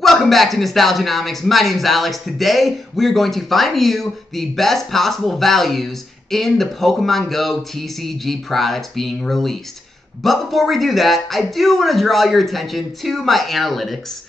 Welcome back to Nostalgianomics. My name's Alex. Today we are going to find you the best possible values in the Pokemon Go TCG products being released. But before we do that, I do want to draw your attention to my analytics.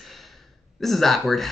This is awkward.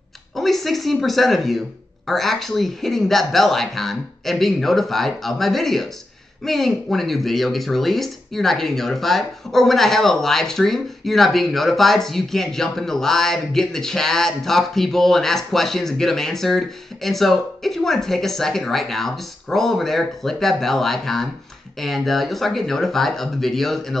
Only 16% of you are actually hitting that bell icon and being notified of my videos. Meaning, when a new video gets released, you're not getting notified. Or when I have a live stream, you're not being notified, so you can't jump into live and get in the chat and talk to people and ask questions and get them answered. And so, if you want to take a second right now, just scroll over there, click that bell icon, and uh, you'll start getting notified of the videos and the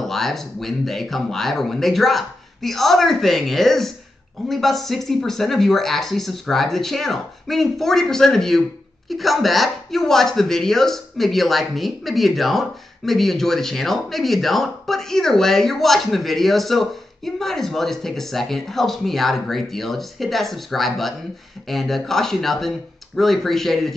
lives when they come live or when they drop. The other thing is, only about 60% of you are actually subscribed to the channel, meaning 40% of you you come back, you watch the videos. Maybe you like me, maybe you don't. Maybe you enjoy the channel, maybe you don't. But either way, you're watching the videos, so you might as well just take a second. It helps me out a great deal. Just hit that subscribe button and uh, cost you nothing. Really appreciate it if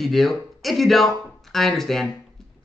you do. If you don't, I understand.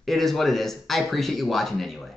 It is what it is. I appreciate you watching anyway.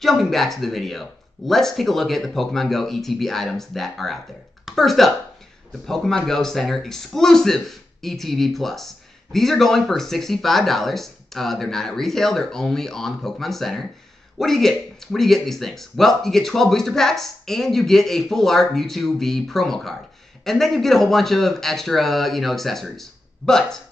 Jumping back to the video, let's take a look at the Pokemon Go ETB items that are out there. First up, the Pokemon Go Center exclusive ETB Plus. These are going for $65. Uh, they're not at retail, they're only on the Pokemon Center. What do you get? What do you get in these things? Well, you get 12 booster packs and you get a full art Mewtwo V promo card. And then you get a whole bunch of extra, you know, accessories. But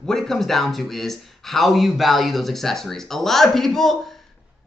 what it comes down to is how you value those accessories. A lot of people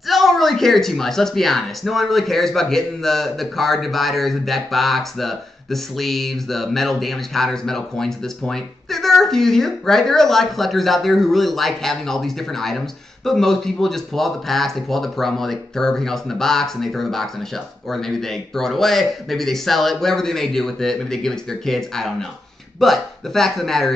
don't really care too much, let's be honest. No one really cares about getting the, the card dividers, the deck box, the the sleeves, the metal damage counters, metal coins at this point. There, there are a few of you, right? There are a lot of collectors out there who really like having all these different items, but most people just pull out the packs, they pull out the promo, they throw everything else in the box, and they throw the box on a shelf. Or maybe they throw it away, maybe they sell it, whatever they may do with it, maybe they give it to their kids, I don't know. But the fact of the matter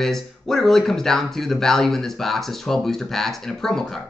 is, what it really comes down to, the value in this box is 12 booster packs and a promo card.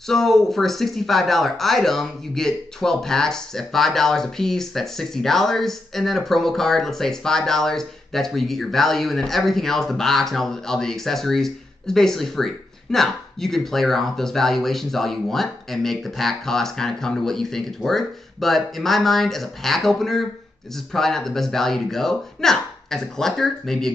So for a $65 item, you get 12 packs at $5 a piece, that's $60. And then a promo card, let's say it's $5, that's where you get your value. And then everything else, the box and all, all the accessories, is basically free. Now, you can play around with those valuations all you want and make the pack cost kind of come to what you think it's worth. But in my mind, as a pack opener, this is probably not the best value to go. Now, as a collector, maybe a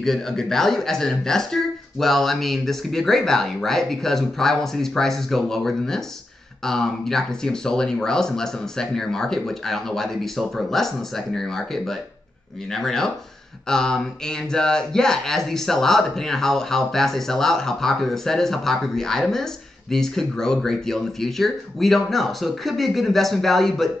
good a good value. As an investor, well, I mean, this could be a great value, right? Because we probably won't see these prices go lower than this. Um, you're not going to see them sold anywhere else unless on the secondary market, which I don't know why they'd be sold for less than the secondary market, but you never know. Um, and uh, yeah, as these sell out, depending on how, how fast they sell out, how popular the set is, how popular the item is, these could grow a great deal in the future. We don't know. So it could be a good investment value, but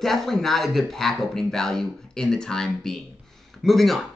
definitely not a good pack opening value in the time being. Moving on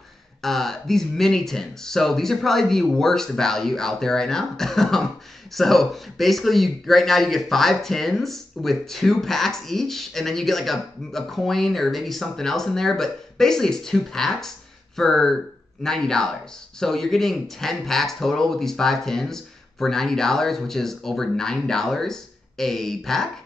uh, these mini tins. So these are probably the worst value out there right now. Um, so basically, you right now you get five tins with two packs each, and then you get like a, a coin or maybe something else in there. But basically, it's two packs for ninety dollars. So you're getting ten packs total with these five tins for ninety dollars, which is over nine dollars a pack.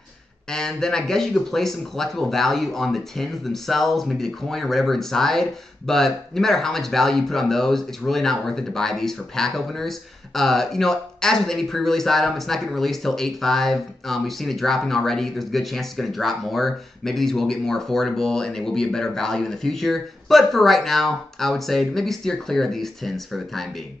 And then I guess you could place some collectible value on the tins themselves, maybe the coin or whatever inside. But no matter how much value you put on those, it's really not worth it to buy these for pack openers. Uh, you know, as with any pre-release item, it's not getting released till 8.5. Um, we've seen it dropping already. There's a good chance it's going to drop more. Maybe these will get more affordable and they will be a better value in the future. But for right now, I would say maybe steer clear of these tins for the time being.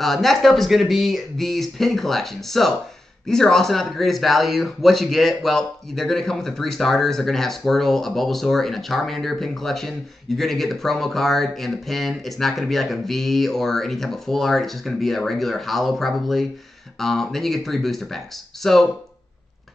Uh, next up is going to be these pin collections. So these are also not the greatest value. What you get, well, they're going to come with the three starters. They're going to have Squirtle, a Bulbasaur, and a Charmander pin collection. You're going to get the promo card and the pin. It's not going to be like a V or any type of full art. It's just going to be a regular holo probably. Um, then you get three booster packs. So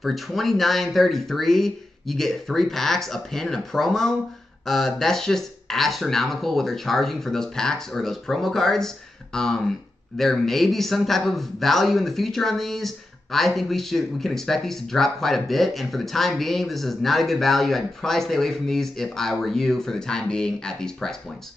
for $29.33, you get three packs, a pin, and a promo. Uh, that's just astronomical what they're charging for those packs or those promo cards. Um, there may be some type of value in the future on these. I think we should we can expect these to drop quite a bit. And for the time being, this is not a good value. I'd probably stay away from these if I were you for the time being at these price points.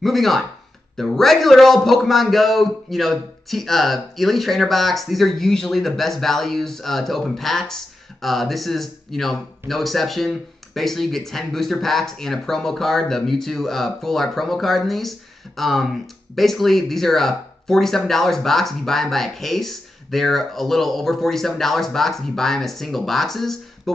Moving on. The regular old Pokemon Go, you know, T, uh, Elite Trainer box. These are usually the best values uh, to open packs. Uh, this is, you know, no exception. Basically, you get 10 booster packs and a promo card, the Mewtwo uh, full art promo card in these. Um, basically, these are uh, $47 a box if you buy them by a case. They're a little over $47 a box if you buy them as single boxes. But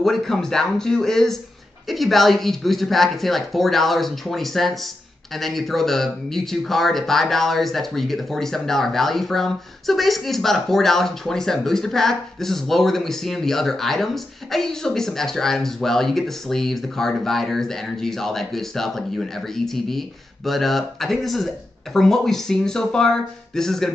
what it comes down to is if you value each booster pack at say like $4.20, and then you throw the Mewtwo card at five dollars. That's where you get the forty-seven dollar value from. So basically, it's about a four dollars and twenty-seven booster pack. This is lower than we see in the other items, and you still get some extra items as well. You get the sleeves, the card dividers, the energies, all that good stuff like you do in every ETB. But uh, I think this is from what we've seen so far, this is going to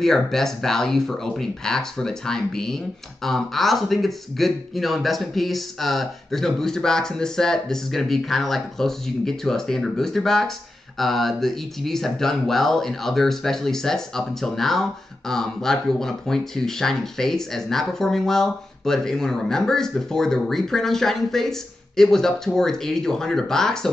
be our best value for opening packs for the time being. Um, I also think it's good, you know, investment piece. Uh, there's no booster box in this set. This is going to be kind of like the closest you can get to a standard booster box. Uh, the ETBs have done well in other specialty sets up until now. Um, a lot of people want to point to Shining Fates as not performing well, but if anyone remembers, before the reprint on Shining Fates, it was up towards 80 to 100 a box, so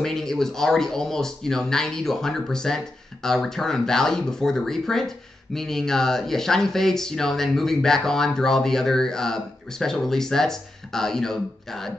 meaning it was already almost you know 90 to 100 percent uh, return on value before the reprint. Meaning, uh, yeah, Shining Fates, you know, and then moving back on through all the other uh, special release sets, uh, you know, uh,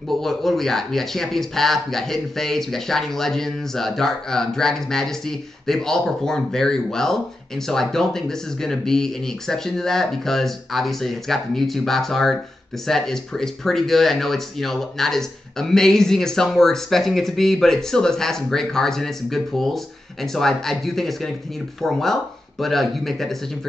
what, what, what, do we got? We got Champions Path, we got Hidden Fates, we got Shining Legends, uh, Dark uh, Dragon's Majesty. They've all performed very well, and so I don't think this is going to be any exception to that because obviously it's got the Mewtwo box art. The set is pr- is pretty good. I know it's you know not as amazing as some were expecting it to be, but it still does have some great cards in it, some good pulls, and so I, I do think it's going to continue to perform well. But uh, you make that decision for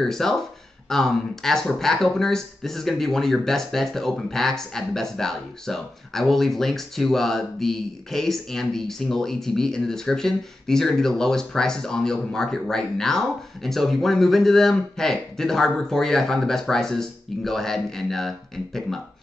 yourself. Um, as for pack openers, this is going to be one of your best bets to open packs at the best value. So I will leave links to uh, the case and the single ETB in the description. These are going to be the lowest prices on the open market right now. And so if you want to move into them, hey, did the hard work for you. I found the best prices. You can go ahead and, uh, and pick them up.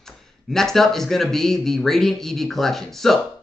Next up is going to be the Radiant Eevee collection. So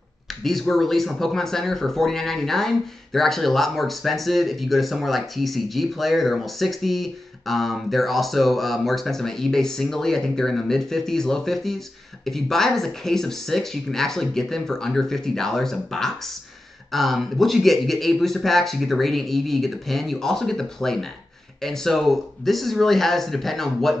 these were released on the Pokemon Center for $49.99. They're actually a lot more expensive if you go to somewhere like TCG Player. They're almost 60 um, they're also uh, more expensive on eBay singly. I think they're in the mid 50s, low 50s. If you buy them as a case of six, you can actually get them for under $50 a box. Um, what you get, you get eight booster packs, you get the Radiant Eevee, you get the pin, you also get the playmat. And so this is really has to depend on what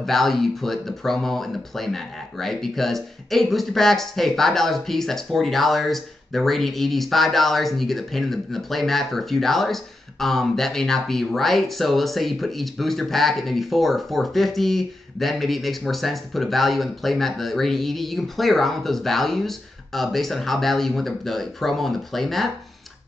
value you put the promo and the playmat at, right? Because eight booster packs, hey, five dollars a piece, that's forty dollars. The Radiant Eevee is five dollars, and you get the pin and the, the playmat for a few dollars. Um, that may not be right. So let's say you put each booster pack at maybe four or 450. Then maybe it makes more sense to put a value in the playmat, the Radiant Eevee. You can play around with those values uh, based on how badly you want the, the promo and the playmat.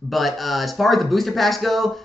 But uh, as far as the booster packs go,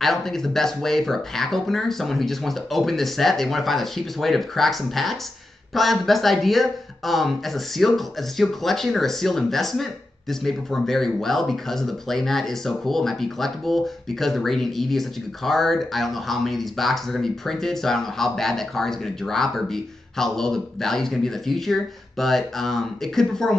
I don't think it's the best way for a pack opener. Someone who just wants to open the set, they want to find the cheapest way to crack some packs. Probably not the best idea. Um, as a sealed as a sealed collection or a sealed investment, this may perform very well because of the playmat is so cool. It might be collectible because the Radiant Eevee is such a good card. I don't know how many of these boxes are going to be printed, so I don't know how bad that card is going to drop or be how low the value is going to be in the future. But um, it could perform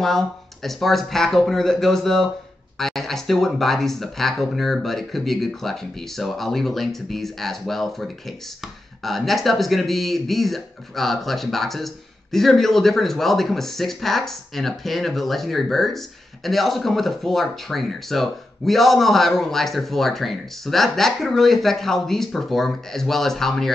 well. As far as a pack opener that goes, though, I, I, still wouldn't buy these as a pack opener, but it could be a good collection piece. So I'll leave a link to these as well for the case. Uh, next up is going to be these uh, collection boxes. These are to be a little different as well. They come with six packs and a pin of the legendary birds. And they also come with a full art trainer. So we all know how everyone likes their full art trainers. So that that could really affect how these perform, as well as how many are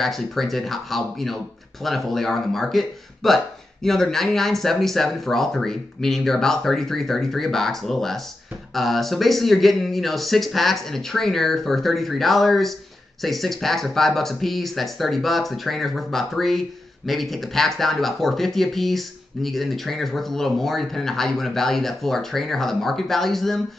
actually printed, how, how you know plentiful they are in the market. But you know they're 99.77 for all three, meaning they're about 33, 33 a box, a little less. Uh, so basically, you're getting you know six packs and a trainer for 33 dollars. Say six packs are five bucks a piece. That's 30 bucks. The trainer's worth about three. Maybe take the packs down to about 450 a piece then you get in the trainer's worth a little more, depending on how you want to value that full art trainer, how the market values them.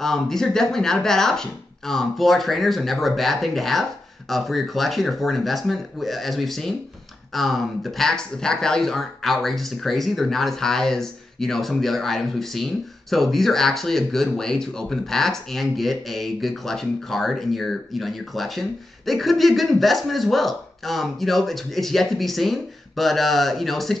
Um, these are definitely not a bad option. Um, full art trainers are never a bad thing to have uh, for your collection or for an investment, as we've seen. Um, the packs, the pack values aren't outrageously crazy. They're not as high as you know some of the other items we've seen. So these are actually a good way to open the packs and get a good collection card in your you know in your collection. They could be a good investment as well. Um, you know, it's, it's yet to be seen, but uh, you know, six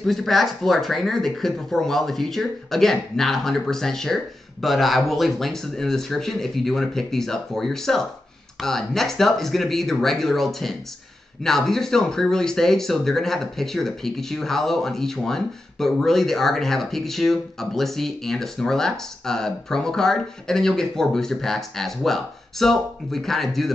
booster packs, full art trainer, they could perform well in the future. Again, not 100% sure, but uh, I will leave links in the description if you do want to pick these up for yourself. Uh, next up is going to be the regular old tins. Now, these are still in pre-release stage, so they're going to have the picture of the Pikachu holo on each one, but really they are going to have a Pikachu, a Blissey, and a Snorlax uh, promo card, and then you'll get four booster packs as well. So if we kind of do the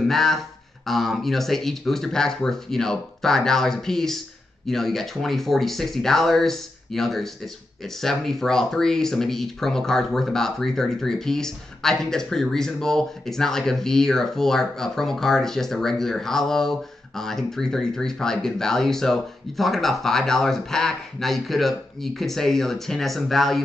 math, um, you know, say each booster pack's worth, you know, $5 a piece, you know, you got 20, 40, 60 dollars. You know, there's it's it's 70 for all three, so maybe each promo card's worth about 333 a piece. I think that's pretty reasonable. It's not like a V or a full art uh, promo card. It's just a regular holo. Uh, I think 333 is probably a good value. So you're talking about five dollars a pack. Now you could have you could say you know the 10 SM value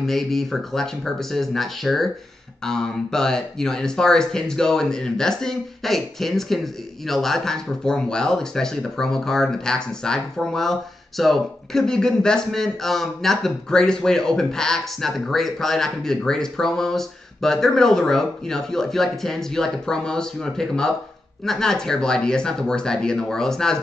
maybe for collection purposes. Not sure. Um, but you know, and as far as tins go and, investing, hey, tins can you know a lot of times perform well, especially the promo card and the packs inside perform well. So could be a good investment. Um, not the greatest way to open packs, not the great, probably not going to be the greatest promos, but they're middle of the road. You know, if you if you like the tins, if you like the promos, if you want to pick them up, not, not a terrible idea. It's not the worst idea in the world. It's not as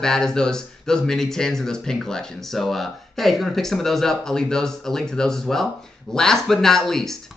bad as those those mini tins or those pin collections. So uh, hey, if you want to pick some of those up, I'll leave those a link to those as well. Last but not least,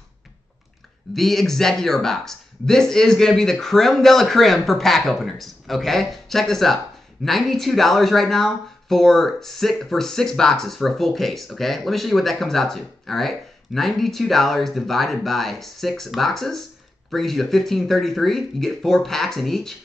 the Exeggutor box. This is going to be the creme de la creme for pack openers. Okay, check this out. $92 right now for six for six boxes for a full case. Okay, let me show you what that comes out to. All right, $92 divided by six boxes brings you to 1533. You get four packs in each.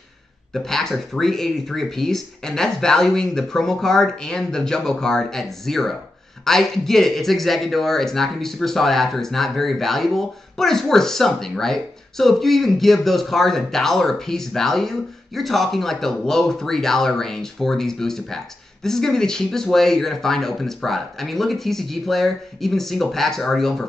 The packs are 383 a piece, and that's valuing the promo card and the jumbo card at zero. I get it. It's Exeggutor. It's not going to be super sought after. It's not very valuable, but it's worth something, right? So if you even give those cards a dollar a piece value, you're talking like the low $3 range for these booster packs. This is going to be the cheapest way you're going to find to open this product. I mean, look at TCG Player. Even single packs are already going for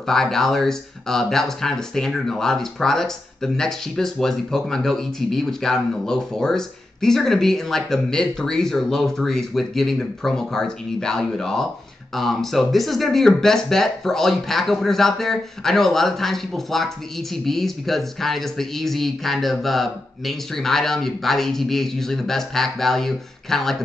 $5. Uh, that was kind of the standard in a lot of these products. The next cheapest was the Pokemon Go ETB, which got them in the low fours. These are going to be in like the mid threes or low threes with giving the promo cards any value at all. Um, so this is going to be your best bet for all you pack openers out there. I know a lot of times people flock to the ETBs because it's kind of just the easy kind of uh, mainstream item. You buy the ETB, it's usually the best pack value, kind of like the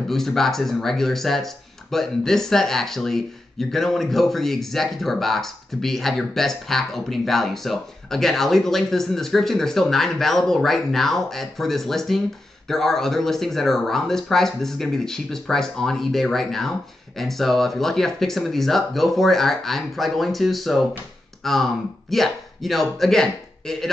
booster boxes and regular sets. But in this set, actually, you're gonna want to go for the Exeggutor box to be have your best pack opening value. So again, I'll leave the link to this in the description. There's still nine available right now at, for this listing. There are other listings that are around this price, but this is going to be the cheapest price on eBay right now. And so if you're lucky enough to pick some of these up, go for it. I, am probably going to. So um, yeah, you know, again, it, it,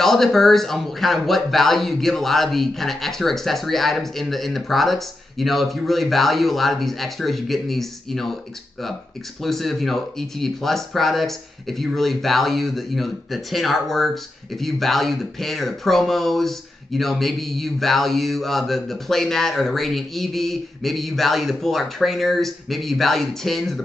all differs on what kind of what value you give a lot of the kind of extra accessory items in the in the products. You know, if you really value a lot of these extras you get in these, you know, ex, uh, exclusive, you know, ETB Plus products. If you really value the, you know, the tin artworks. If you value the pin or the promos. You know, maybe you value uh, the the playmat or the Radiant Eevee. Maybe you value the full art trainers. Maybe you value the tins or the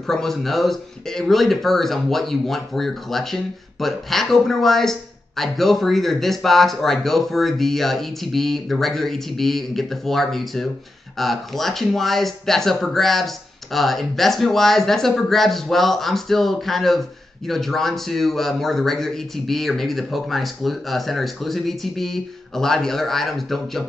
promos in those. It really differs on what you want for your collection. But pack opener wise, I'd go for either this box or I'd go for the uh, ETB, the regular ETB, and get the full art Mewtwo. Uh, collection wise, that's up for grabs. Uh, investment wise, that's up for grabs as well. I'm still kind of you know drawn to uh, more of the regular ETB or maybe the Pokemon exclu- uh, Center exclusive ETB. A lot of the other items don't jump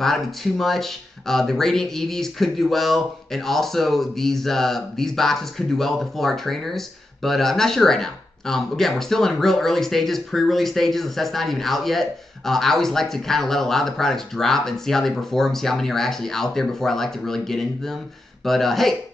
out at me too much. Uh, the Radiant Eevees could do well, and also these these boxes could do well with the full art trainers. But I'm not sure right now. Um, again, we're still in real early stages, pre-release stages. The set's not even out yet. Uh, I always like to kind of let a lot of the products drop and see how they perform, see how many are actually out there before I like to really get into them. But uh, hey,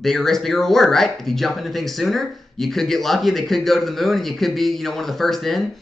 bigger risk, bigger reward, right? If you jump into things sooner, you could get lucky. They could go to the moon, and you could be, you know, one of the first in.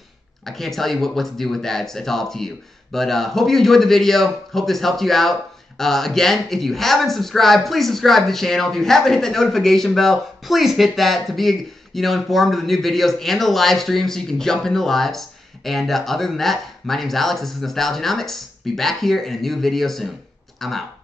I can't tell you what, what to do with that. It's, it's all up to you. But uh, hope you enjoyed the video. Hope this helped you out. Uh, again, if you haven't subscribed, please subscribe to the channel. If you haven't hit that notification bell, please hit that to be you know, informed of the new videos and the live stream so you can jump into lives. And uh, other than that, my name's Alex. This is Nostalgianomics. Be back here in a new video soon. I'm out.